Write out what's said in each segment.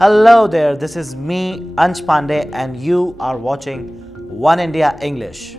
Hello there, this is me, Ansh Pandey, and you are watching Oneindia English.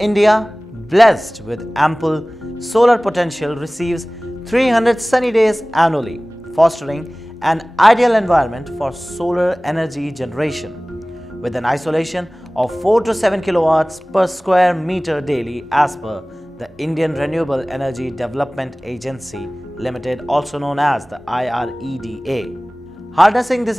India, blessed with ample solar potential, receives 300 sunny days annually, fostering an ideal environment for solar energy generation, with an isolation of 4 to 7 kilowatts per square meter daily as per the Indian Renewable Energy Development Agency Limited, also known as the IREDA. Harnessing this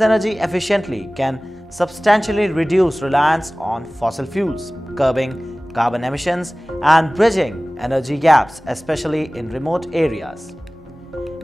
energy efficiently can substantially reduce reliance on fossil fuels, curbing carbon emissions and bridging energy gaps, especially in remote areas.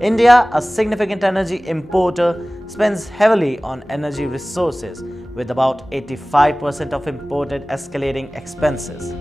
India, a significant energy importer, spends heavily on energy resources with about 85% of imported escalating expenses.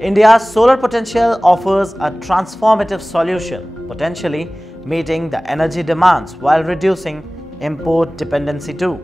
India's solar potential offers a transformative solution, potentially meeting the energy demands while reducing import dependency too.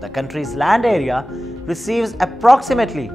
The country's land area receives approximately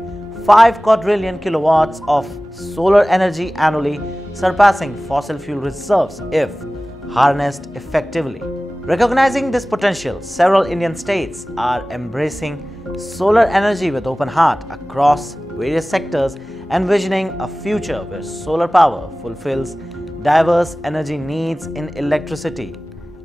5 quadrillion kilowatts of solar energy annually, surpassing fossil fuel reserves if harnessed effectively. Recognizing this potential, several Indian states are embracing solar energy with open heart across various sectors, envisioning a future where solar power fulfills diverse energy needs in electricity,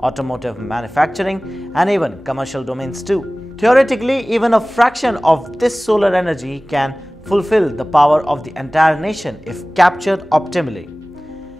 automotive manufacturing, and even commercial domains too. Theoretically, even a fraction of this solar energy can fulfill the power of the entire nation if captured optimally.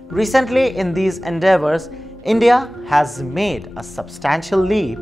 Recently, in these endeavors, India has made a substantial leap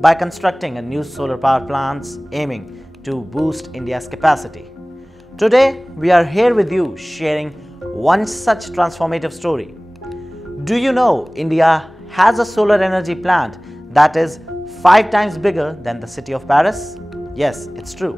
by constructing a new solar power plants aiming to boost India's capacity. Today, we are here with you sharing one such transformative story. Do you know India has a solar energy plant that is five times bigger than the city of Paris? Yes, it's true.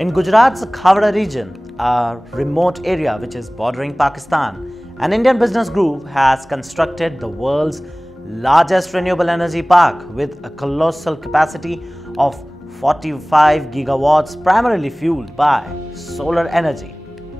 In Gujarat's Khavda region, a remote area which is bordering Pakistan, an Indian business group has constructed the world's largest renewable energy park with a colossal capacity of 45 gigawatts primarily fueled by solar energy.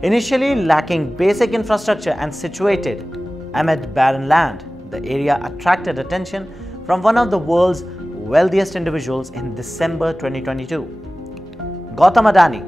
Initially lacking basic infrastructure and situated amid barren land, the area attracted attention from one of the world's wealthiest individuals in December 2022. Gautam Adani.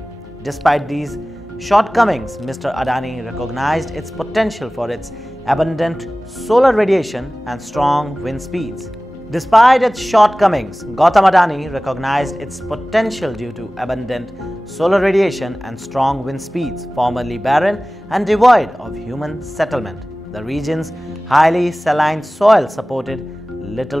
Despite these shortcomings, Mr. Adani recognized its potential for its abundant solar radiation and strong wind speeds. Despite its shortcomings, Gautam Adani recognized its potential due to abundant solar radiation and strong wind speeds, formerly barren and devoid of human settlement. The region's highly saline soil supported little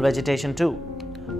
vegetation too.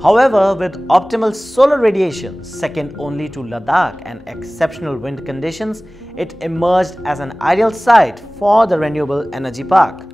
However, with optimal solar radiation, second only to Ladakh and exceptional wind conditions, it emerged as an ideal site for the renewable energy park.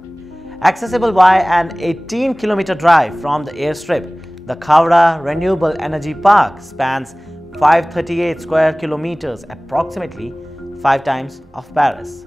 Accessible by an 18 kilometer drive from the airstrip, the Khavda Renewable Energy Park spans 538 square kilometers, approximately 5 times of Paris.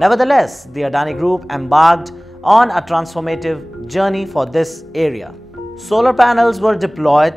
Nevertheless, the Adani Group embarked on a transformative journey for this area. Solar panels were deployed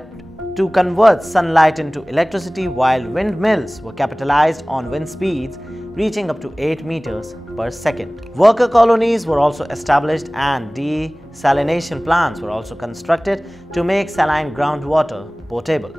to convert sunlight into electricity while windmills were capitalized on wind speeds reaching up to 8 meters per second. Worker colonies were also established and desalination plants were also constructed to make saline groundwater potable.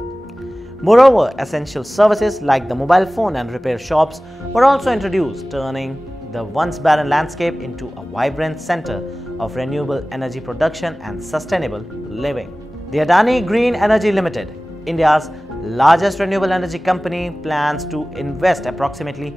Moreover, essential services like the mobile phone and repair shops were also introduced, turning the once barren landscape into a vibrant center of renewable energy production and sustainable living. The Adani Green Energy Limited, India's largest renewable energy company, plans to invest approximately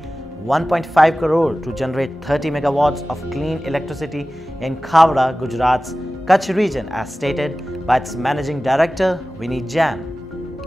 1.5 crore to generate 30 megawatts of clean electricity in Khavda, Gujarat's Kutch region as stated by its managing director Vineet Jain.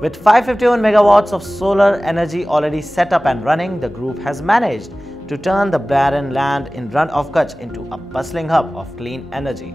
With 551 megawatts of solar energy already set up and running, the group has managed to turn the barren land in front of Kutch into a bustling hub of clean energy.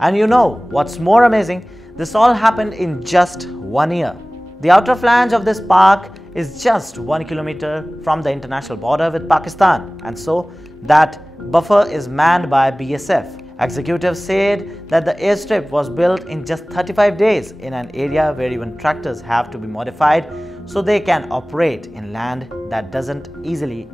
And you know what's more amazing? This all happened in just one year. The outer flange of this park is just 1 kilometer from the international border with Pakistan and so that buffer is manned by BSF. Executives said that the airstrip was built in just 35 days in an area where even tractors have to be modified so they can operate in land that doesn't easily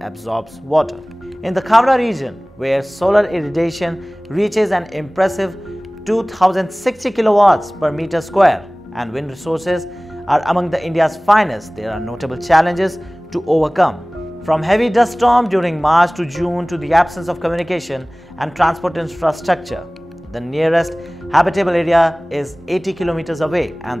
absorb water. In the Khavda region, where solar irradiation reaches an impressive 2060 kilowatts per meter square and wind resources are among the India's finest, there are notable challenges to overcome. From heavy dust storm during March to June to the absence of communication and transport infrastructure, the nearest habitable area is 80 kilometers away and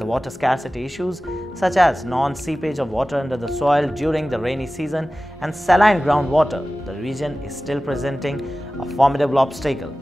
the water scarcity issues such as non-seepage of water under the soil during the rainy season and saline groundwater, the region is still presenting a formidable obstacle.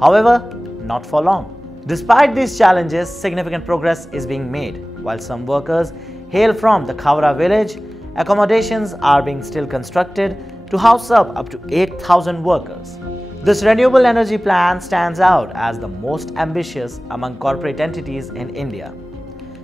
However, not for long. Despite these challenges, significant progress is being made. While some workers hail from the Khavda village, accommodations are being still constructed to house up up to 8,000 workers. This renewable energy plan stands out as the most ambitious among corporate entities in India.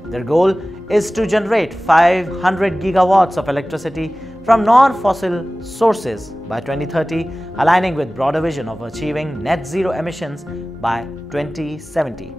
Their goal is to generate 500 gigawatts of electricity from non-fossil sources by 2030, aligning with broader vision of achieving net zero emissions by 2070.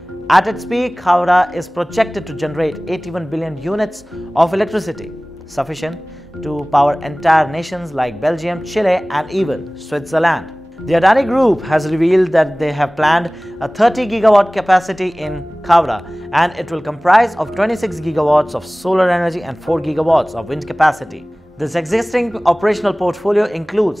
At its peak, Khavda is projected to generate 81 billion units of electricity, sufficient to power entire nations like Belgium, Chile and even Switzerland. The Adani Group has revealed that they have planned a 30 gigawatt capacity in Khavda and it will comprise of 26 gigawatts of solar energy and 4 gigawatts of wind capacity. This existing operational portfolio includes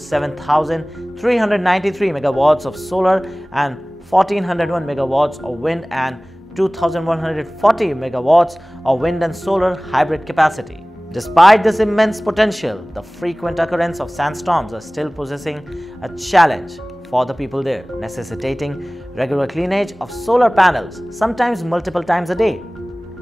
7,393 megawatts of solar and 1,401 megawatts of wind and 2,140 megawatts of wind and solar hybrid capacity. Despite this immense potential, the frequent occurrence of sandstorms are still possessing a challenge for the people there, necessitating regular cleanage of solar panels, sometimes multiple times a day.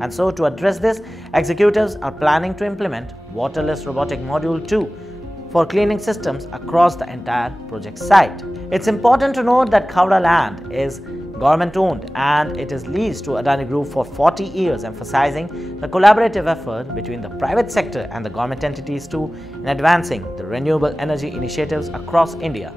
And so to address this, executives are planning to implement waterless robotic module 2 for cleaning systems across the entire project site. It's important to note that Khavda land is government owned and it is leased to Adani Group for 40 years emphasizing the collaborative effort between the private sector and the government entities too in advancing the renewable energy initiatives across India.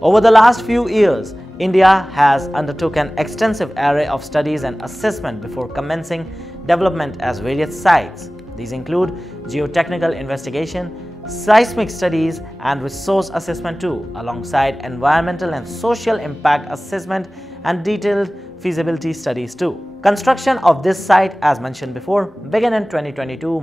Over the last few years, India has undertook an extensive array of studies and assessment before commencing development as various sites. These include geotechnical investigation, seismic studies and resource assessment too, alongside environmental and social impact assessment and detailed feasibility studies too. Construction of this site, as mentioned before, began in 2022,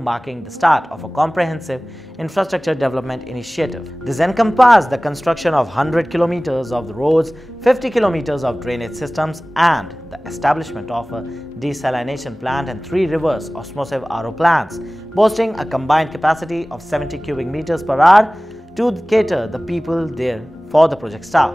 marking the start of a comprehensive infrastructure development initiative. This encompassed the construction of 100 kilometers of roads, 50 kilometers of drainage systems, and the establishment of a desalination plant and three reverse osmosis RO plants, boasting a combined capacity of 70 cubic meters per hour to cater the people there for the project staff.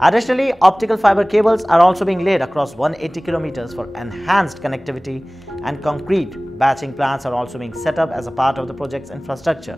Additionally, optical fiber cables are also being laid across 180 kilometers for enhanced connectivity and concrete batching plants are also being set up as a part of the project's infrastructure.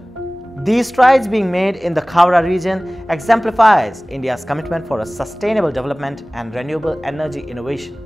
These strides being made in the Khavda region exemplifies India's commitment for a sustainable development and renewable energy innovation.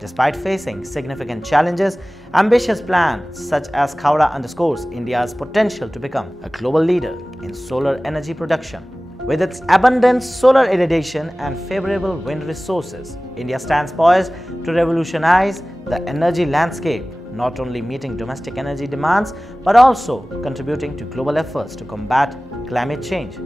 Despite facing significant challenges, ambitious plans such as Khavda underscores India's potential to become a global leader in solar energy production. With its abundant solar irradiation and favorable wind resources, India stands poised to revolutionize the energy landscape, not only meeting domestic energy demands but also contributing to global efforts to combat climate change.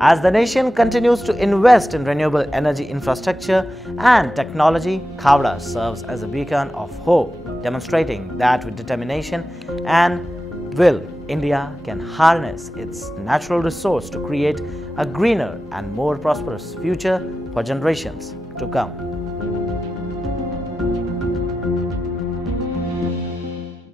As the nation continues to invest in renewable energy infrastructure and technology, Khavda serves as a beacon of hope, demonstrating that with determination and will, India can harness its natural resource to create a greener and more prosperous future for generations to come.